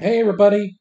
Hey everybody,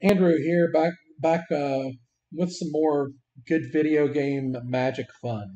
Andrew here, back back uh, with some more good video game magic fun.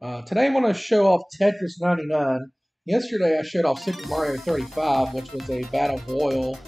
Uh, today I'm going to show off Tetris 99. Yesterday I showed off Super Mario 35, which was a battle royal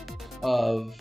of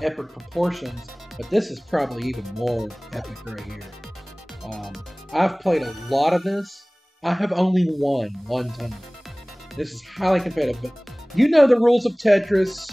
epic proportions, but this is probably even more epic right here. Um, I've played a lot of this. I have only won one time. This is highly competitive, but you know the rules of Tetris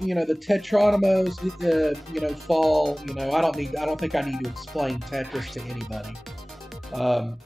you know the Tetriminos, uh, you know, fall. You know, I don't need. I don't think I need to explain Tetris to anybody. Um,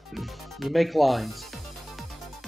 you make lines,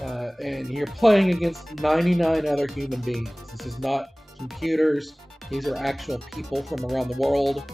uh, and you're playing against 99 other human beings. This is not computers. These are actual people from around the world.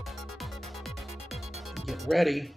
Get ready.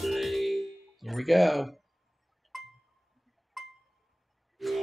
Here we go.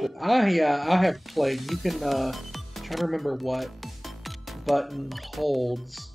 But I, uh, I have played. You can. Uh, trying to remember what button holds.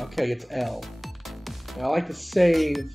Okay, it's L. Now, I like to save.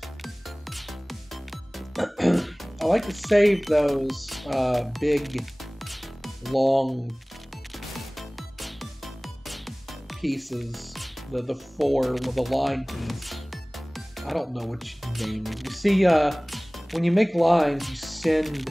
I like to save those uh, big, long pieces. The the four, the line piece. I don't know which name. it. You see, uh, when you make lines, you send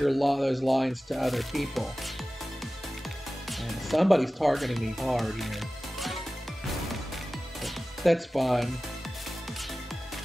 your those lines to other people. And somebody's targeting me hard here. But that's fine.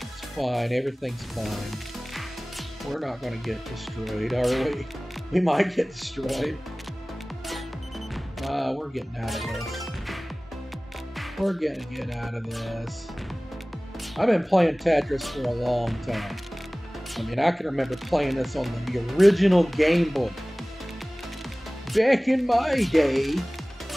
It's fine. Everything's fine. We're not going to get destroyed, are we? We might get destroyed. Uh, we're getting out of this. We're getting out of this. I've been playing Tetris for a long time. I mean, I can remember playing this on the original Game Boy. Back in my day.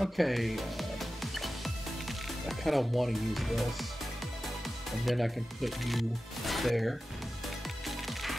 Okay, uh, I kind of want to use this. And then I can put you there.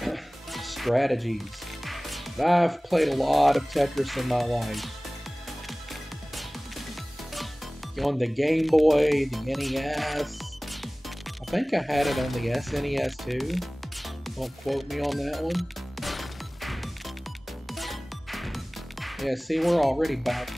Strategies. I've played a lot of Tetris in my life. On the Game Boy, the NES, think I had it on the SNES too. Don't quote me on that one. Yeah, see, we're already back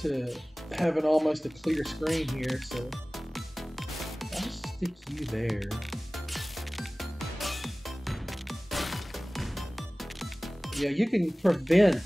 to having almost a clear screen here, so I'll stick you there. Yeah, you can prevent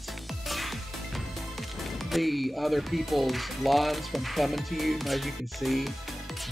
the other people's lines from coming to you, as you can see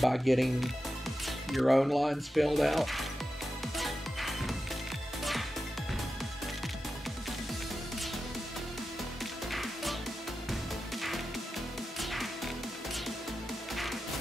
by getting your own lines filled out.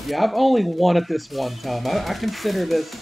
Yeah, I've only won it this one time. I, I consider this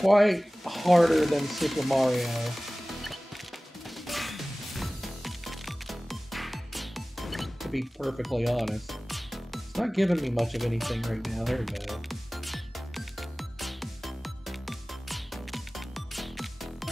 quite harder than Super Mario. To be perfectly honest not giving me much of anything right now. There we go.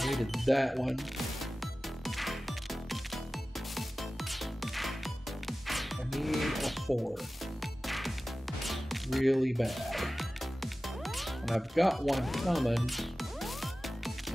Needed that one. I need a four. Really bad. And I've got one coming.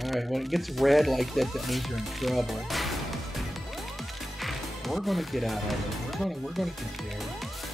Alright, when it gets red like that, that means you're in trouble. We're gonna get out of it. We're gonna we're gonna get there.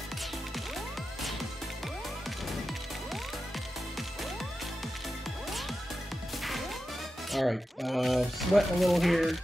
Alright, uh, sweat a little here.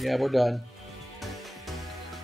Yeah, we're done.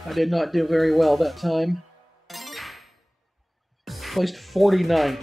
I did not do very well that time. Placed 49th.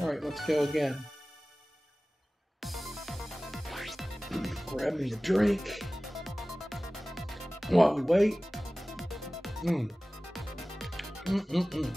Alright, let's go again. Grab me a drink. While we wait. Hmm. Mm-mm-mm.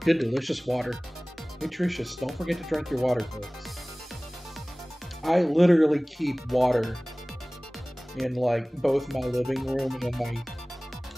Good, delicious water. Nutritious. Don't forget to drink your water, folks. I literally keep water in like both my living room and my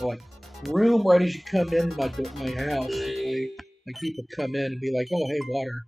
like room right as you come in my my house. Like people come in and be like, "Oh, hey, water."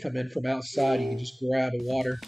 come in from outside, you can just grab a water.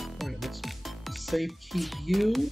All right, let's save keep you.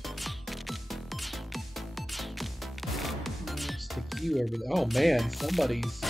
Q over there. Oh man, somebody's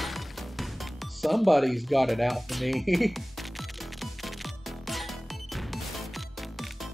somebody's got it out for me.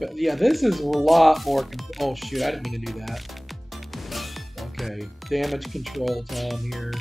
but yeah, this is a lot more. Oh shoot, I didn't mean to do that. Okay, damage control time here.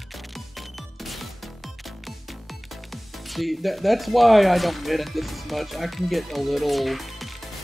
See, that, that's why I don't get at this as much. I can get a little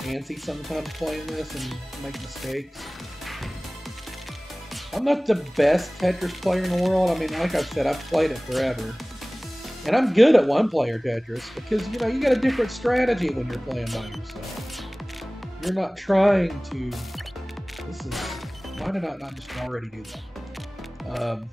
antsy sometimes playing this and make mistakes. I'm not the best Tetris player in the world. I mean, like I said, I've played it forever. And I'm good at one-player Tetris because, you know, you got a different strategy when you're playing by yourself. You're not trying to... This is... Why did I not just already do that? Um,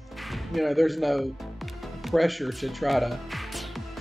you know, there's no pressure to try to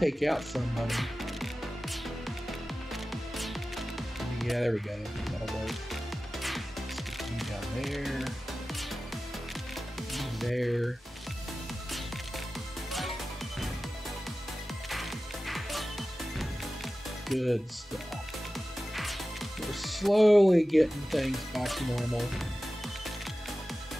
take out somebody. Yeah, there we go. That'll work. Down there. There. Good stuff. We're slowly getting things back to normal.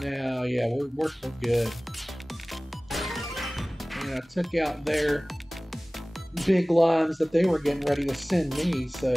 Now, yeah, we're, we're, good. And I took out their big lines that they were getting ready to send me, so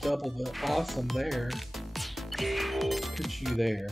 double the awesome there. Put you there.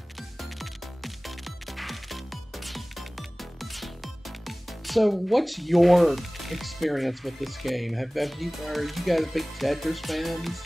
So, what's your experience with this game? Have, have you are you guys big Tetris fans?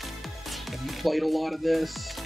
Have you played a lot of this?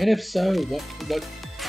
And if so, what what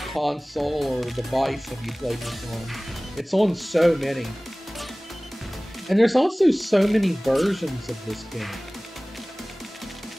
console or device have you played this on? It's on so many. And there's also so many versions of this game.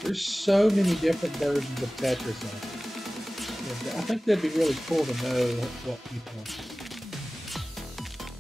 There's so many different versions of Tetris on it. I think that'd be really cool to know what people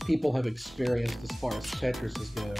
people have experienced as far as Tetris is go.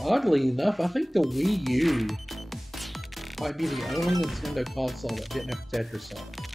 Oddly enough, I think the Wii U might be the only Nintendo console that didn't have Tetris on it.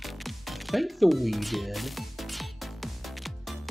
I think the Wii did.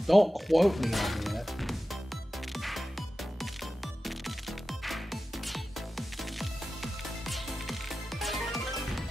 Don't quote me on that.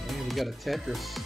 Man, we got a Tetris.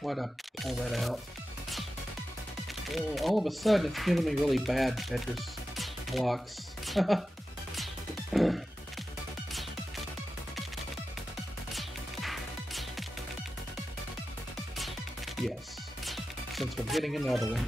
Why'd I pull that out? Oh, all of a sudden it's giving me really bad Tetris blocks. yes, since we're getting another one.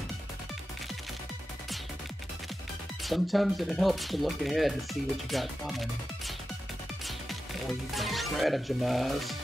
Sometimes it helps to look ahead to see what you got coming. Or you can strategize.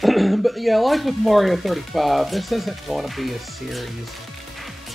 but yeah, like with Mario 35, this isn't going to be a series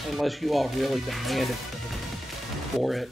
unless you all really demand it for it.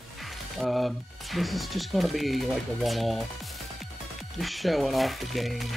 Um, this is just going to be like a one-off, just showing off the game.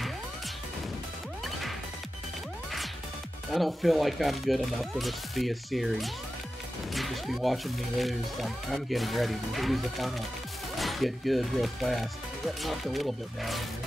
I don't feel like I'm good enough for this to be a series. You just be watching me lose. Like I'm getting ready to lose if I don't get good real fast. I got knocked a little bit down here.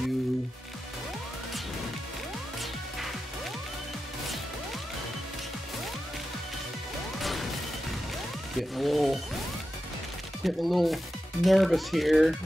You getting a little getting a little nervous here.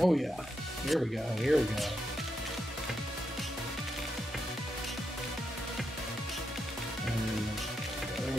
Oh yeah. Here we go. Here we go.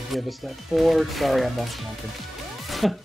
Give us that four. Sorry, I'm not talking.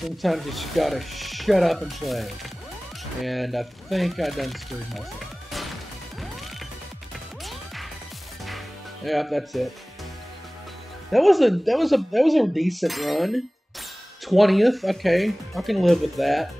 Sometimes you just gotta shut up and play. And I think I done screwed myself. Yeah, that's it. That was a that was a that was a decent run. 20th. Okay, I can live with that.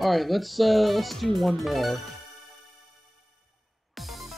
All right, let's uh, let's do one more.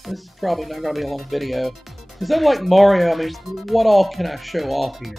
This is probably not to be a long video. Because unlike Mario, I mean, what all can I show off here?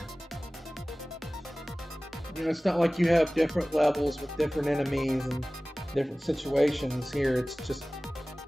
You know, it's not like you have different levels with different enemies and different situations here. It's just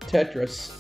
Tetris.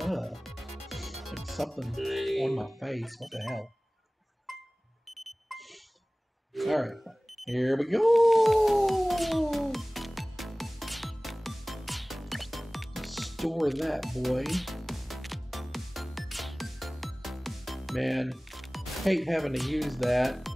Like something on my face. What the hell? Alright. Here we go. Store that boy. Man, hate having to use that.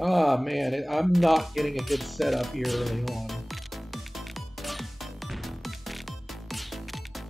Ah, man, I'm not getting a good setup here early on.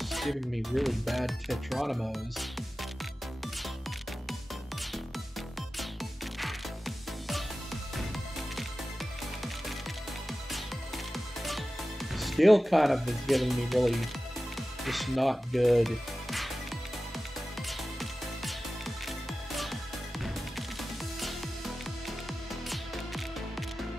It's giving me really bad Tetriminos. Still kind of is giving me really just not good.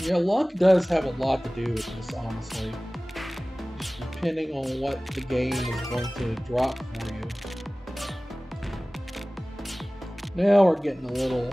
Yeah, luck does have a lot to do with this, honestly. Just depending on what the game is going to drop for you. Now we're getting a little,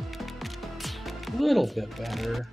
little bit better.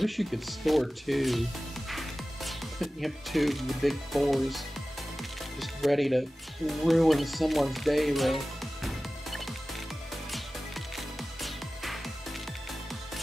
Wish you could store two. You have two of the big fours just ready to ruin someone's day with.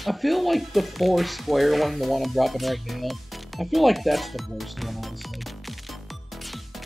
I feel like the four square one, the one I'm dropping right now, I feel like that's the worst one, honestly.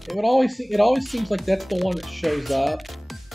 It would always it always seems like that's the one that shows up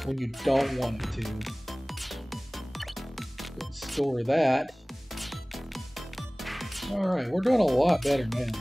when you don't want it to. Let's store that. Alright, we're doing a lot better now.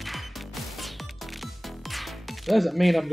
Doesn't mean I'm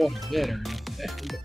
or anything.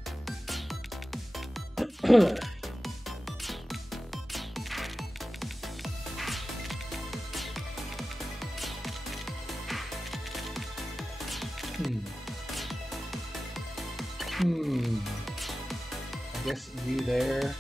hmm. Hmm. I guess you there.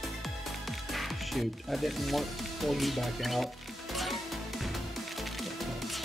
Shoot, I didn't want to pull you back out.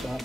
Stop.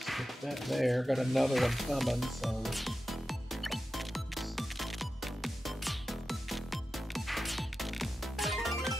Stick that there. Got another one coming, so.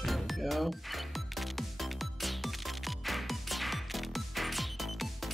There we go.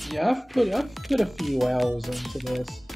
Yeah, I've put I've put a few hours into this.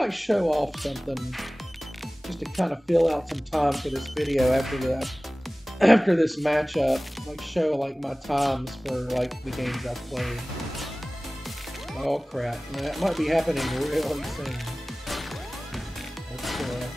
I might show off something just to kind of fill out some time for this video after that after this matchup. Like show like my times for like the games I've played. Oh crap. That might be happening really soon. Let's uh,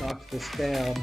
knock this down.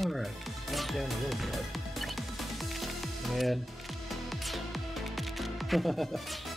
Alright, knock down a little bit. And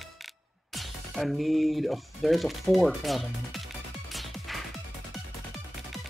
I need a, there's a four coming.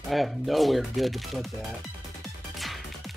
I have nowhere good to put that.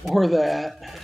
Or that.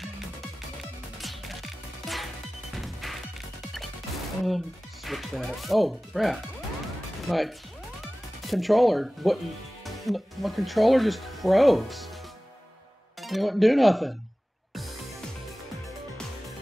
Um, switch that. Oh, crap. My controller, what, my controller just froze. It wouldn't do nothing.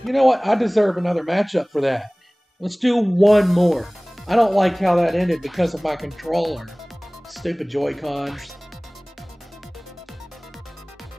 You know what? I deserve another matchup for that. Let's do one more. I don't like how that ended because of my controller. Stupid Joy-Cons.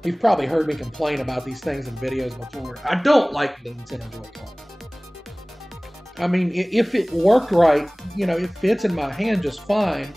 You've probably heard me complain about these things in videos before. I don't like the Nintendo Joy-Con. I mean, if it worked right, you know, it fits in my hand just fine.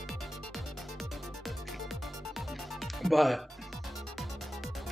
But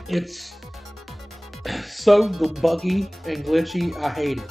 it's so buggy and glitchy, I hate it.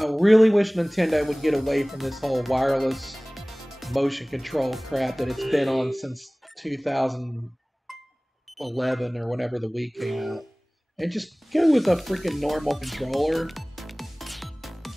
I really wish Nintendo would get away from this whole wireless motion control crap that it's been on since 2011 or whenever the Wii came out. And just go with a freaking normal controller.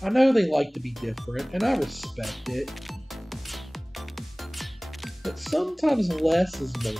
I know they like to be different, and I respect it. But sometimes less is more.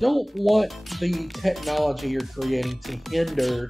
Don't want the technology you're creating to hinder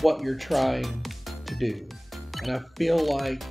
what you're trying to do. And I feel like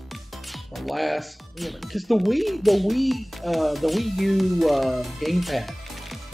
the last, you know, because the Wii, the Wii, uh, the Wii U uh, gamepad,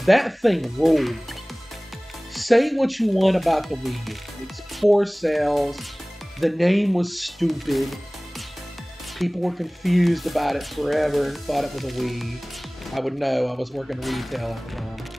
that thing ruled. Say what you want about the Wii U. It's poor sales. The name was stupid. People were confused about it forever and thought it was a Wii. I would know. I was working retail at the time.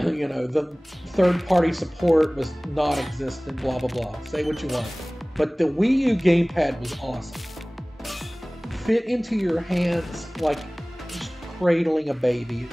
you know, the third party support was non existent, blah, blah, blah. Say what you want. But the Wii U gamepad was awesome. Fit into your hands like just cradling a baby.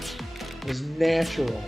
It was natural.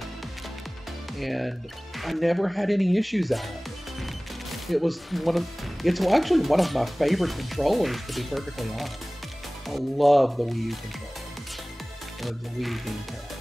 And I never had any issues out of it. It was one of, it's actually one of my favorite controllers, to be perfectly honest. I love the Wii U controller, uh, the Wii U gamepad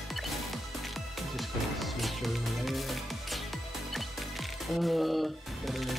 just gonna switch over there. Uh, better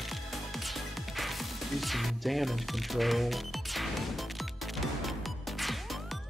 do some damage control.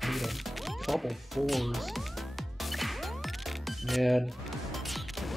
Need a couple fours. Man,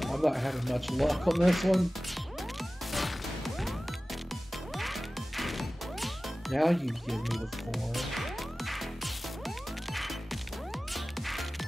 I'm not having much luck on this one. Now you give me the four.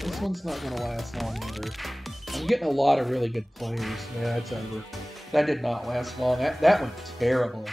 This one's not going to last long either. I'm getting a lot of really good players. Yeah, it's over. That did not last long. That, that went terribly.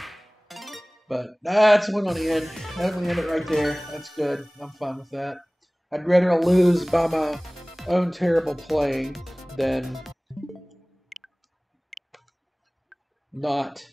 But that's one on the end. To end it right there. That's good. I'm fine with that. I'd rather lose by my own terrible playing than not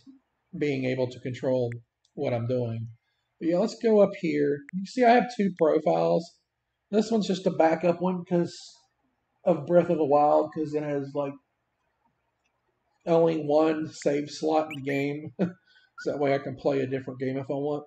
being able to control what I'm doing. But yeah, let's go up here. You see I have two profiles. This one's just a backup one because of Breath of the Wild, because it has like only one save slot in the game. so that way I can play a different game if I want.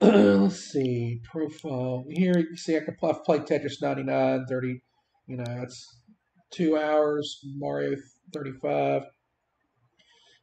Let's see, profile. Here you see I can play, I've played Tetris 99, 30, you know, that's two hours, Mario 35.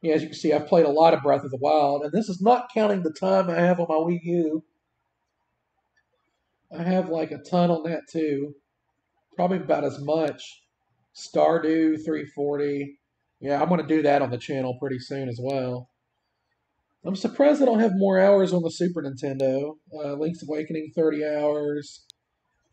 Yeah, as you can see, I've played a lot of Breath of the Wild, and this is not counting the time I have on my Wii U. I have like a ton on that too. Probably about as much. Stardew 340. Yeah, I'm going to do that on the channel pretty soon as well. I'm surprised I don't have more hours on the Super Nintendo. Uh, Link's Awakening 30 hours.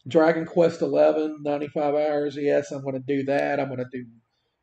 Dragon Quest 11 95 hours. Yes, I'm going to do that. I'm going to do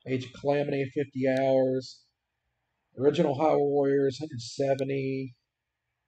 Age of Calamity 50 hours. Original Hyrule Warriors 170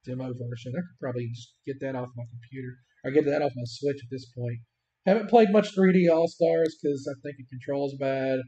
demo version. I could probably just get that off my computer. I get that off my Switch at this point. Haven't played much 3D All Stars because I think it controls bad.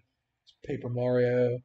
It's Paper Mario.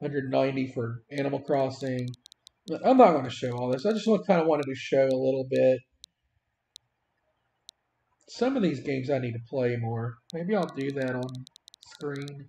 190 for Animal Crossing. But I'm not going to show all this. I just kind of wanted to show a little bit. Some of these games I need to play more. Maybe I'll do that on screen.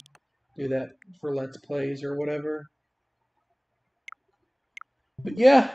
Do that for Let's Plays or whatever. But yeah,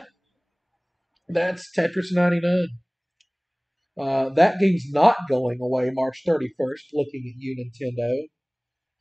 that's Tetris 99. Uh, that game's not going away March 31st, looking at you, Nintendo.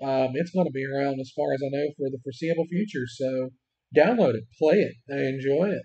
Um, it's going to be around, as far as I know, for the foreseeable future. So download it, play it, enjoy it.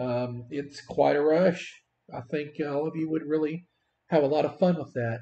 Um, it's quite a rush. I think all of you would really have a lot of fun with that.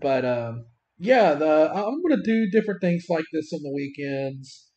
But um, yeah, the, I'm going to do different things like this on the weekends.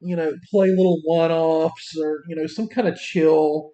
You know, play little one offs or, you know, some kind of chill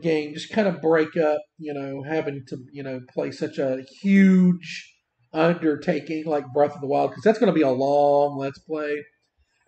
game, just kind of break up, you know, having to, you know, play such a huge undertaking like Breath of the Wild, because that's going to be a long Let's Play.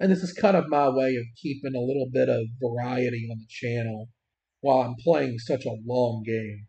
And this is kind of my way of keeping a little bit of variety on the channel while I'm playing such a long game.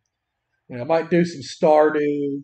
You know, I might do some Stardew.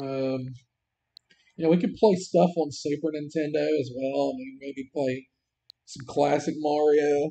Um, you know, we could play stuff on Super Nintendo as well. I mean, maybe play some classic Mario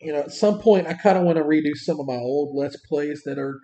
you know, at some point, I kind of want to redo some of my old Let's Plays that are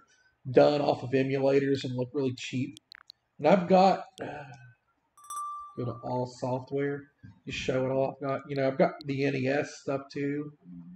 done off of emulators and look really cheap. And I've got uh, go to all software, just show it off. Got you know, I've got the NES stuff too.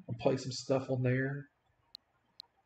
I'll play some stuff on there.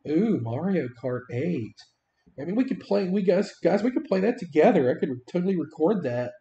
Ooh, Mario Kart 8. I mean, we could play. We guys, guys, we could play that together. I could totally record that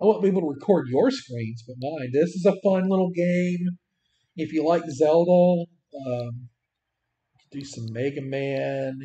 I won't be able to record your screens, but mine. This is a fun little game. If you like Zelda, um, do some Mega Man.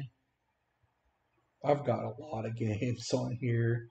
I've got a lot of games on here.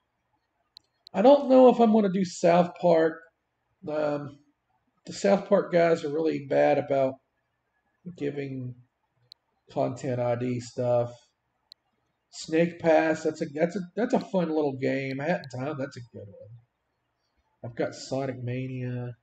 I don't know if I'm going to do South Park. Um, the South Park guys are really bad about giving content ID stuff. Snake Pass, that's a that's a that's a fun little game. Hat in Time, that's a good one. I've got Sonic Mania.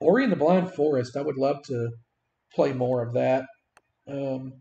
Ori and the Blind Forest, I would love to play more of that. Um,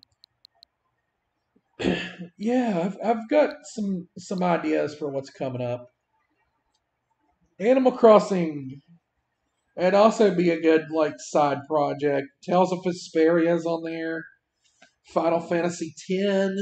yeah, I've, I've got some some ideas for what's coming up. Animal Crossing, it'd also be a good like side project. Tales of Vesperia's on there. Final Fantasy X.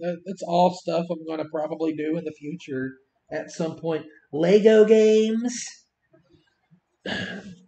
That, that's all stuff I'm going to probably do in the future at some point. Lego games.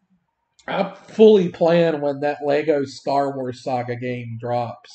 I fully plan when that Lego Star Wars Saga game drops.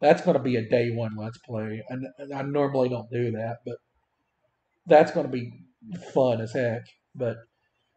That's going to be a day one Let's Play. And I normally don't do that, but that's going to be fun as heck. But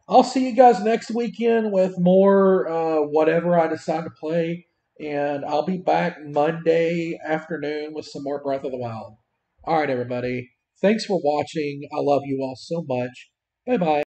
I'll see you guys next weekend with more uh, whatever I decide to play. And I'll be back Monday afternoon with some more Breath of the Wild. All right, everybody. Thanks for watching. I love you all so much. Bye bye.